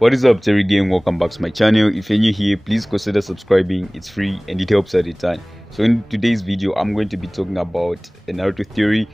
What is up Terry Gang? Welcome back to my channel. If you're new here, please consider subscribing. It's free and it helps at a time. So in today's video, I'm going to be talking about Naruto theory.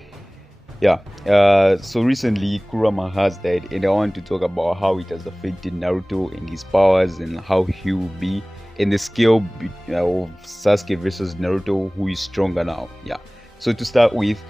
Yeah, uh, so recently Kurama has died and I want to talk about how it has affected Naruto and his powers and how he will be in the scale of Sasuke versus Naruto who is stronger now. Yeah, so to start with,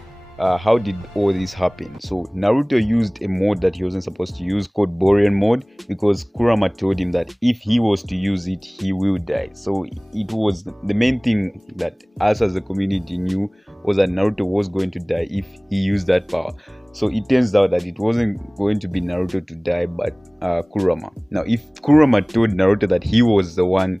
uh, how did all this happen? So Naruto used a mode that he wasn't supposed to use called Baryon mode because Kurama told him that if he was to use it, he will die. So it was the main thing that us as a community knew was that Naruto was going to die if he used that power. So it turns out that it wasn't going to be Naruto to die, but uh, Kurama. Now, if Kurama told Naruto that he was the one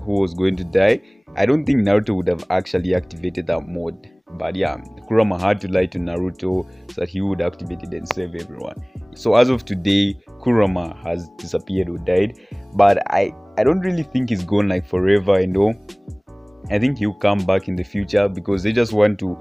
who was going to die, I don't think Naruto would have actually activated that mode but yeah kurama had to lie to naruto so that he would activate it and save everyone. So as of today kurama has disappeared or died. But i i don't really think he's gone like forever you know. I think he'll come back in the future because they just want to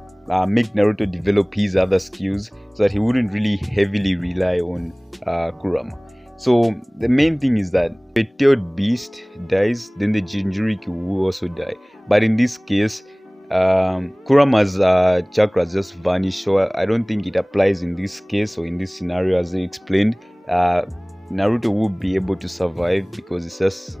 uh, make naruto develop his other skills so that he wouldn't really heavily rely on uh, kurama. So the main thing is that the tailed beast dies then the jinchuriki will also die. But in this case um, Kurama's uh, chakras just vanish, so I don't think it applies in this case or in this scenario as they explained. Uh, Naruto would be able to survive because it's just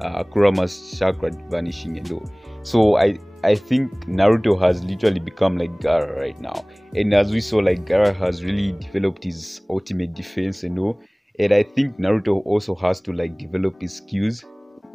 uh, Kurama's chakra vanishing and all. So I I think Naruto has literally become like Gaara right now, and as we saw, like Gaara has really developed his ultimate defense and all. And I think Naruto also has to like develop his skills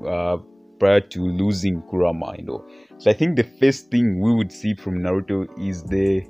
uh, prior to losing Kurama, you know. So I think the first thing we would see from Naruto is the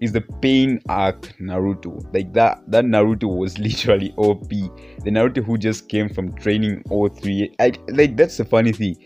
is the pain arc Naruto. Like that that Naruto was literally OP. The Naruto who just came from training all three. I, like that's the funny thing.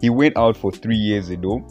He went out for three years ago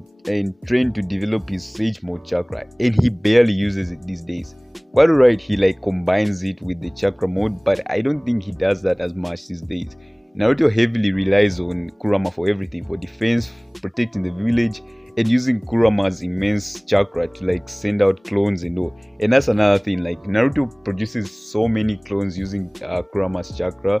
and trained to develop his Sage Mode chakra, and he barely uses it these days. Quite alright, he like combines it with the chakra mode, but I don't think he does that as much these days. Naruto heavily relies on Kurama for everything, for defense, protecting the village, and using Kurama's immense chakra to like send out clones and all. And that's another thing. Like Naruto produces so many clones using uh, Kurama's chakra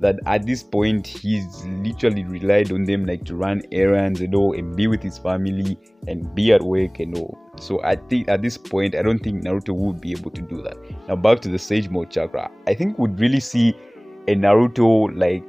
that at this point he's literally relied on them like to run errands and all and be with his family and be at work and all. So I think at this point I don't think Naruto would be able to do that. Now back to the Sage Mode chakra. I think we'd really see a Naruto like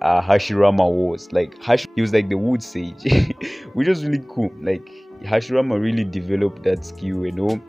uh, Hashirama was. Like Hash, he was like the wood sage, which was really cool. Like Hashirama really developed that skill, you know,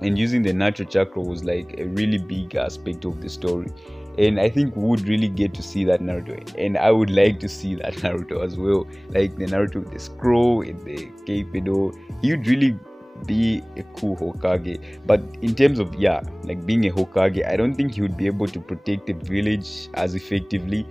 and using the natural chakra was like a really big aspect of the story. And I think we would really get to see that Naruto, and I would like to see that Naruto as well. Like the Naruto with the scroll and the cape, you know, he would really be a cool Hokage. But in terms of yeah, like being a Hokage, I don't think he would be able to protect the village as effectively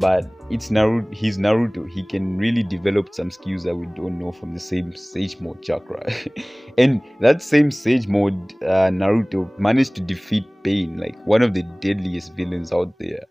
but it's Naruto. He's Naruto. He can really develop some skills that we don't know from the same Sage Mode chakra. and that same Sage Mode uh, Naruto managed to defeat Pain, like one of the deadliest villains out there.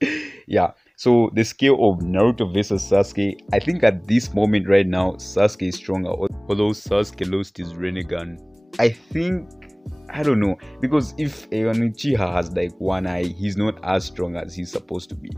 yeah. So the scale of Naruto versus Sasuke, I think at this moment right now, Sasuke is stronger. Although Sasuke lost his Rinnegan, I think I don't know because if Uchiha has like one eye, he's not as strong as he's supposed to be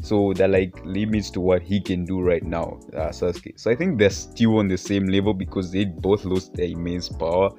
so they're like limits to what he can do right now uh, Sasuke. So I think they're still on the same level because they both lost their immense power.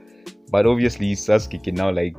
But obviously Sasuke can now like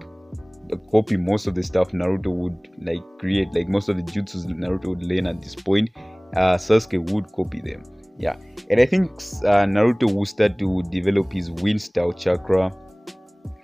copy most of the stuff Naruto would like create. Like most of the jutsus Naruto would learn at this point uh, Sasuke would copy them. Yeah. And I think uh, Naruto will start to develop his wind style chakra.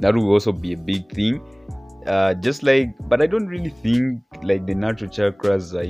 That will also be a big thing. Uh, just like but I don't really think like the natural chakras are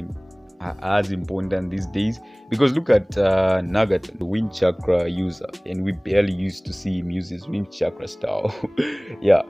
as important these days because look at uh, Nagato, the wind chakra user, and we barely used to see him use his wind chakra style. yeah,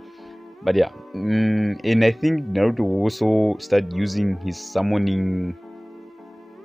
but yeah, mm, and I think Naruto also started using his summoning.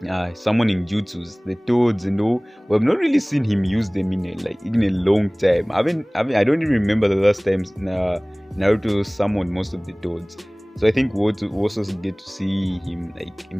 Uh, summoning jutsus, the toads and all. We have not really seen him use them in a, like in a long time. I mean, I mean, I don't even remember the last time uh, Naruto summoned most of the toads. So I think we'll also get to see him like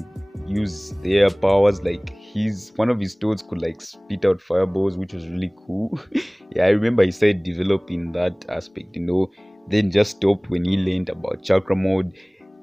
use their powers. Like he's one of his toads could like spit out fireballs, which was really cool. yeah, I remember he said developing that aspect, you know. Then just stopped when he learned about chakra mode,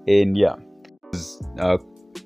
and yeah, uh,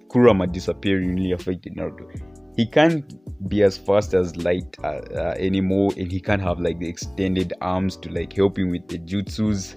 Kurama disappearing really affected Naruto. He can't be as fast as Light uh, uh, anymore, and he can't have like the extended arms to like help him with the jutsus.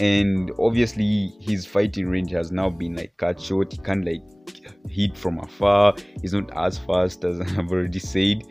And obviously, his fighting range has now been like cut short. He can't like hit from afar. He's not as fast as I've already said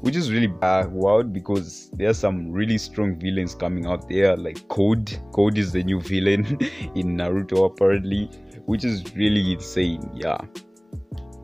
which is really bad uh, wild because there are some really strong villains coming out there like code code is the new villain in naruto apparently which is really insane yeah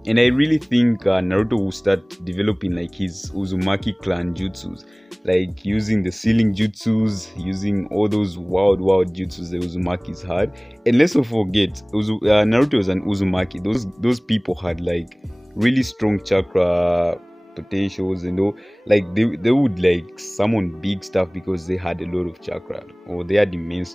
and i really think uh, naruto will start developing like his uzumaki clan jutsus like using the sealing jutsus using all those wild wild jutsus the uzumakis had. And let's not forget Uzu, uh, naruto an uzumaki. Those those people had like really strong chakra potentials you know like they, they would like summon big stuff because they had a lot of chakra or they had immense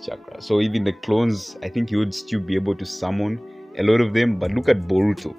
chakra. So even the clones i think he would still be able to summon a lot of them. But look at boruto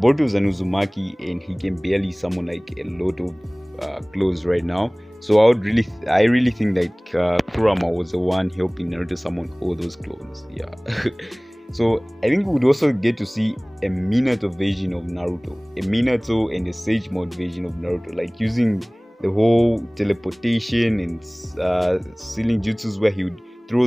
boruto is an uzumaki and he can barely summon like a lot of uh, clones right now. So i would really th- i really think that uh, kurama was the one helping naruto summon all those clones. Yeah. So I think we would also get to see a Minato version of Naruto, a Minato and a Sage Mode version of Naruto, like using the whole teleportation and uh, sealing jutsus where he would throw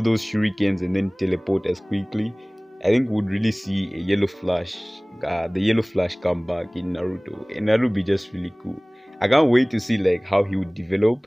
those shurikens and then teleport as quickly. I think we'd really see a yellow flash, uh, the yellow flash come back in Naruto, and that would be just really cool. I can't wait to see like how he would develop.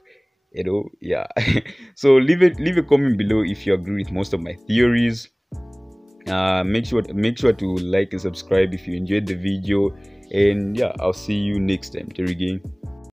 You know, yeah. so leave it, leave a comment below if you agree with most of my theories uh, make sure make sure to like and subscribe if you enjoyed the video and yeah i'll see you next time terry game